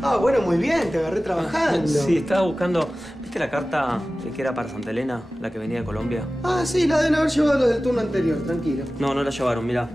Ah, bueno, muy bien, te agarré trabajando. Sí, estaba buscando. ¿Viste la carta eh, que era para Santa Elena, la que venía de Colombia? Ah, sí, la deben haber llevado los del turno anterior, tranquilo. No, no la llevaron, mirá.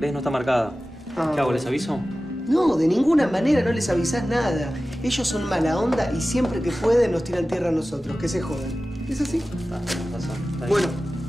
¿Ves? No está marcada. Ah. ¿Qué hago? ¿Les aviso? No, de ninguna manera no les avisás nada. Ellos son mala onda y siempre que pueden nos tiran tierra a nosotros, que se jodan. ¿Es así? Ah, bueno,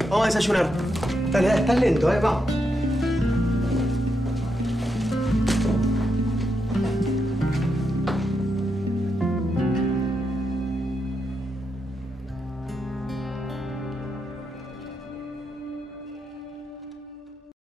vamos a desayunar. Estás lento, ¿eh? Vamos.